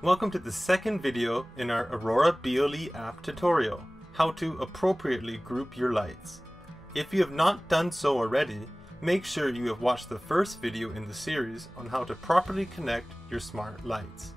Welcome to the second video in our Aurora BLE app tutorial, how to appropriately group your lights. If you have not done so already, make sure you have watched the first video in the series on how to properly connect your smart lights.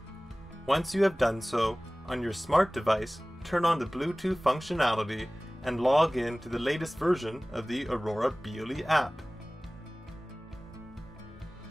Once you have done so, on your smart device, turn on the Bluetooth functionality and log in to the latest version of the Aurora BLE app.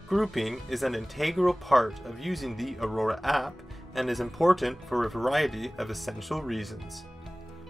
Grouping is an integral part of using the Aurora app and is important for a variety of essential reasons.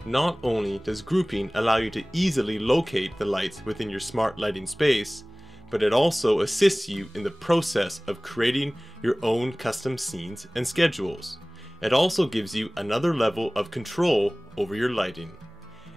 Not only does grouping allow you to easily locate the lights within your smart lighting space, but it also assists you in the process of creating your own custom scenes and schedules. It also gives you another level of control over your lighting.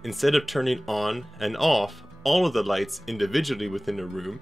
Instead of turning on and off all of the lights individually within a room,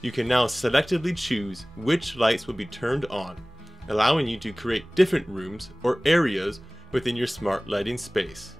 you can now selectively choose which lights will be turned on allowing you to create different rooms or areas within your smart lighting space.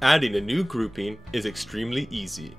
Adding a new grouping is extremely easy.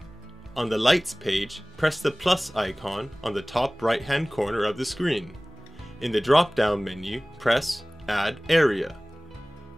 On the Lights page, press the plus icon on the top right hand corner of the screen. In the drop down menu, press Add Area.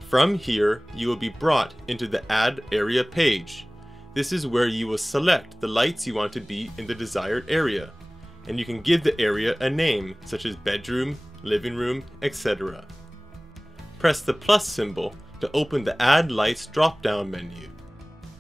From here, you will be brought into the Add Area page. This is where you will select the lights you want to be in the desired area, and you can give the area a name such as bedroom, living room, etc. Press the plus symbol to open the Add Lights drop-down menu.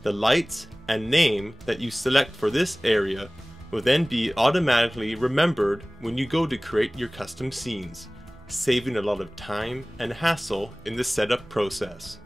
The lights and name that you select for this area will then be automatically remembered when you go to create your custom scenes, saving a lot of time and hassle in the setup process.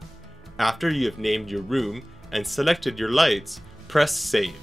After you have named your room and selected your lights, press Save.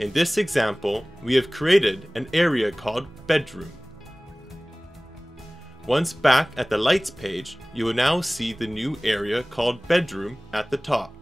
In this example, we have created an area called Bedroom. Once back at the lights page, you will now see the new area called bedroom at the top.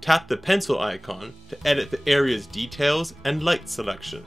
Tap the pencil icon to edit the area's details and light selection.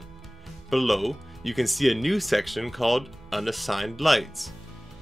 Below, you can see a new section called unassigned lights.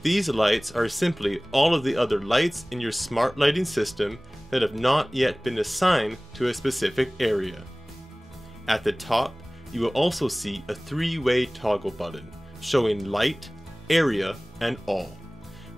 These lights are simply all of the other lights in your smart lighting system that have not yet been assigned to a specific area. At the top, you will also see a three-way toggle button showing light, area, and all.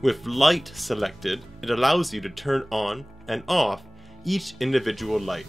With light selected, it allows you to turn on and off each individual light.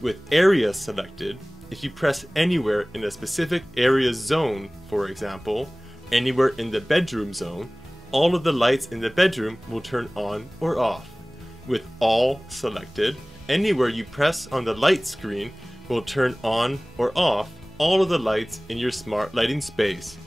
With area selected, if you press anywhere in a specific area zone, for example, anywhere in the bedroom zone, all of the lights in the bedroom will turn on or off. With all selected, anywhere you press on the light screen will turn on or off all of the lights in your smart lighting space.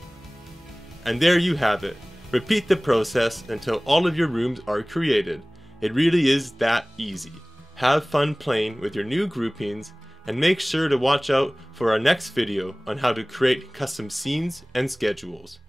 And there you have it. Repeat the process until all of your rooms are created. It really is that easy. Have fun playing with your new groupings and make sure to watch out for our next video on how to create custom scenes and schedules.